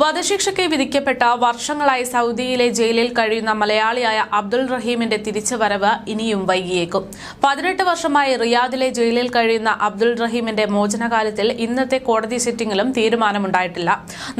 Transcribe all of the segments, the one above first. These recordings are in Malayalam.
വധശിക്ഷയ്ക്ക് വിധിക്കപ്പെട്ട വർഷങ്ങളായി സൗദിയിലെ ജയിലിൽ കഴിയുന്ന മലയാളിയായ അബ്ദുൾ റഹീമിന്റെ തിരിച്ചുവരവ് ഇനിയും വൈകിയേക്കും. പതിനെട്ട് വർഷമായി റിയാദിലെ ജയിലിൽ കഴിയുന്ന അബ്ദുൾ റഹീമിന്റെ മോചനകാലത്തിൽ ഇന്നത്തെ കോടതി സിറ്റിംഗിലും തീരുമാനമുണ്ടായിട്ടില്ല.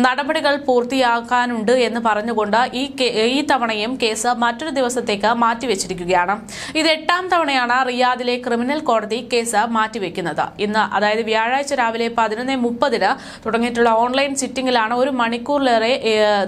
നടപടികൾ പൂർത്തിയാക്കാനുണ്ട് എന്ന് പറഞ്ഞുകൊണ്ട് ഈ ഈ തവണയും കേസ് മറ്റൊരു ദിവസത്തേക്ക് മാറ്റിവെച്ചിരിക്കുകയാണ്. ഇത് എട്ടാം തവണയാണ് റിയാദിലെ ക്രിമിനൽ കോടതി കേസ് മാറ്റിവെക്കുന്നത്. ഇന്ന് അതായത് വ്യാഴാഴ്ച രാവിലെ പതിനൊന്ന് മുപ്പതിന് തുടങ്ങിയിട്ടുള്ള ഓൺലൈൻ സിറ്റിംഗിലാണ് ഒരു മണിക്കൂറിലേറെ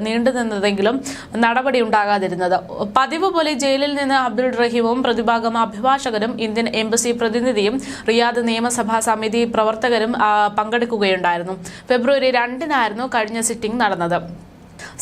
നീണ്ടു നീണ്ടുനിന്നതെങ്കിലും നടപടി ഉണ്ടാകാതിരുന്നത്. പതിവ് പോലെ ജയിലിൽ നിന്ന് അബ്ദുൾ റഹീമും പ്രതിഭാഗം അഭിഭാഷകരും ഇന്ത്യൻ എംബസി പ്രതിനിധിയും റിയാദ് നിയമസഭാ സമിതി പ്രവർത്തകരും പങ്കെടുക്കുകയുണ്ടായിരുന്നു. ഫെബ്രുവരി രണ്ടിനായിരുന്നു കഴിഞ്ഞ സിറ്റിംഗ് നടന്നത്.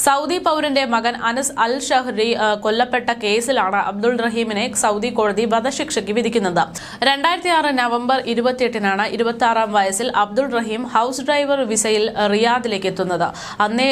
സൗദി പൗരന്റെ മകൻ അനസ് അൽ ഷഹ്രി കൊല്ലപ്പെട്ട കേസിലാണ് അബ്ദുൾ റഹീമിനെ സൗദി കോടതി വധശിക്ഷയ്ക്ക് വിധിക്കുന്നത്. രണ്ടായിരത്തി ആറ് നവംബർ ഇരുപത്തിയെട്ടിനാണ് ഇരുപത്തി ആറാം വയസ്സിൽ അബ്ദുൾ റഹീം ഹൗസ് ഡ്രൈവർ വിസയിൽ റിയാദിലേക്ക് എത്തുന്നത്. അന്നേ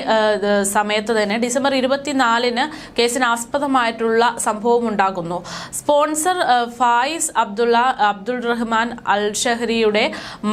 സമയത്ത് തന്നെ ഡിസംബർ ഇരുപത്തിനാലിന് കേസിന് ആസ്പദമായിട്ടുള്ള സംഭവം ഉണ്ടാകുന്നു. Sponsor Fayiz Abdullah Abdul Rahman Al ഷഹ്രിയുടെ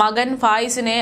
മകൻ ഫായിസിനെ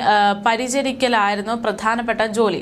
പരിചരിക്കലായിരുന്നു പ്രധാനപ്പെട്ട ജോലി.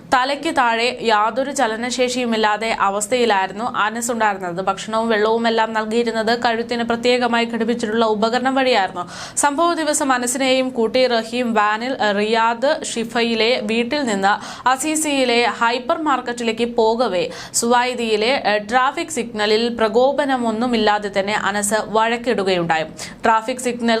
തലയ്ക്ക് താഴെ യാതൊരു ചലനശേഷിയുമില്ലാതെ അവസ്ഥയിലായിരുന്നു ആനസ് ഉണ്ടായിരുന്നത്. ഭക്ഷണവും വെള്ളവും എല്ലാം നൽകിയിരുന്നത് കഴുത്തിന് പ്രത്യേകമായി ഘടിപ്പിച്ചിട്ടുള്ള ഉപകരണം വഴിയായിരുന്നു. സംഭവ ദിവസം അനസിനെയും കൂട്ടി റഹീം വാനിൽ റിയാദ് ഷിഫയിലെ വീട്ടിൽ നിന്ന് അസീസിയിലെ ഹൈപ്പർ മാർക്കറ്റിലേക്ക് പോകവേ. സുവായിദിയിലെ ഏഹ്, ട്രാഫിക് സിഗ്നലിൽ പ്രകോപനമൊന്നുമില്ലാതെ തന്നെ അനസ് വഴക്കിടുകയുണ്ടായി. ട്രാഫിക് സിഗ്നൽ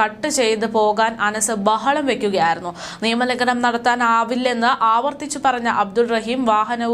കട്ട് ചെയ്ത് പോകാൻ അനസ് ബഹളം വെക്കുകയായിരുന്നു. നിയമലംഘനം നടത്താനാവില്ലെന്ന് ആവർത്തിച്ചു പറഞ്ഞ അബ്ദുൾ റഹീം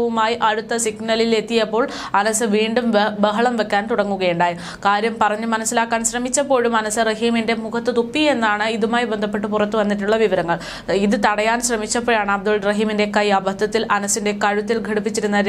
വാഹനവുമായി അടുത്ത സിഗ്നലിൽ എത്തിയപ്പോൾ അനസ് വീണ്ടും ബഹളം വെക്കാൻ തുടങ്ങുകയുണ്ടായി. കാര്യം പറഞ്ഞ് മനസ്സിലാക്കാൻ ശ്രമിച്ചപ്പോഴും അനസ് റഹീമിന്റെ മുഖത്ത് തുപ്പി എന്നാണ് ഇതുമായി ബന്ധപ്പെട്ട് പുറത്തു വന്നിട്ടുള്ള വിവരങ്ങൾ. ഇത് തടയാൻ ശ്രമിച്ചപ്പോഴാണ് അബ്ദുൾ റഹീമിന്റെ കൈ അബദ്ധത്തിൽ അനസിന്റെ കഴുത്തിൽ ഘടിപ്പിച്ചിരുന്ന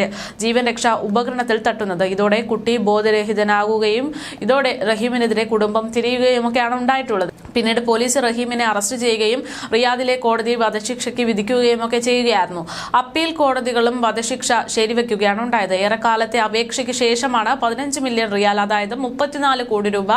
ജീവൻ രക്ഷാ ഉപകരണത്തിൽ തട്ടുന്നത്. ഇതോടെ കുട്ടി ബോധരഹിതനാകുകയും ഇതോടെ റഹീമിനെതിരെ കുടുംബം തിരിയുകയും ഒക്കെയാണ് ഉണ്ടായിട്ടുള്ളത്. പിന്നീട് പോലീസ് റഹീമിനെ അറസ്റ്റ് ചെയ്യുകയും റിയാദിലെ കോടതി വധശിക്ഷയ്ക്ക് വിധിക്കുകയും ഒക്കെ ചെയ്യുകയായിരുന്നു. അപ്പീൽ കോടതികളും വധശിക്ഷ ശരിവെക്കുകയാണ് ഉണ്ടായത്. ഏറെക്കാലത്തെ അപേക്ഷയ്ക്ക് ശേഷമാണ് പതിനഞ്ച് മില്യൺ റിയാൽ അതായത് മുപ്പത്തിനാല് കോടി രൂപ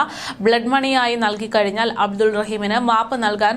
ബ്ലഡ് മണിയായി നൽകി കഴിഞ്ഞാൽ അബ്ദുൾ റഹീമിന് മാപ്പ് നൽകാൻ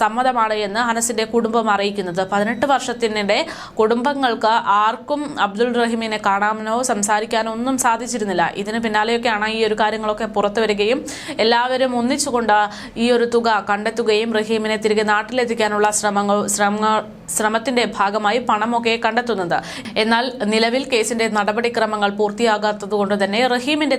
സമ്മതമാണ് എന്ന് ഹനസിന്റെ കുടുംബം അറിയിക്കുന്നത്. പതിനെട്ട് വർഷത്തിനിടെ കുടുംബങ്ങൾക്ക് ആർക്കും അബ്ദുൾ റഹീമിനെ കാണാനോ സംസാരിക്കാനോ ഒന്നും സാധിച്ചിരുന്നില്ല. ഇതിന് പിന്നാലെയൊക്കെയാണ് ഈ ഒരു കാര്യങ്ങളൊക്കെ പുറത്തു വരികയും എല്ലാവരും ഒന്നിച്ചുകൊണ്ട് ഈ ഒരു തുക കണ്ടെത്തുകയും റഹീമിനെ തിരികെ നാട്ടിലെത്തിക്കാനുള്ള ശ്രമങ്ങൾ ശ്രമങ്ങൾ ശ്രമത്തിന്റെ ഭാഗമായി പണമൊക്കെ കണ്ടെത്തുന്നത്. എന്നാൽ നിലവിൽ കേസിന്റെ നടപടിക്രമങ്ങൾ പൂർത്തിയാകാത്തതുകൊണ്ട് തന്നെ റഹീമിന്റെ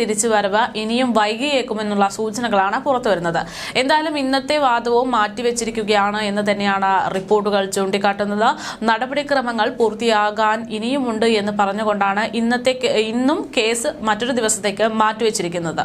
തിരിച്ചുവരവ് ഇനിയും വൈകിയേക്കുമെന്നുള്ള സൂചനകളാണ് പുറത്തുവരുന്നത്. എന്തായാലും ഇന്നത്തെ വാദവും മാറ്റിവെച്ചിരിക്കുകയാണ് എന്ന് തന്നെയാണ് റിപ്പോർട്ടുകൾ ചൂണ്ടിക്കാട്ടുന്നത്. നടപടിക്രമങ്ങൾ പൂർത്തിയാകാൻ ഇനിയുമുണ്ട് എന്ന് പറഞ്ഞുകൊണ്ടാണ് ഇന്നത്തെ ഇന്നും കേസ് മറ്റൊരു ദിവസത്തേക്ക് മാറ്റിവെച്ചിരിക്കുന്നത്.